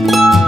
you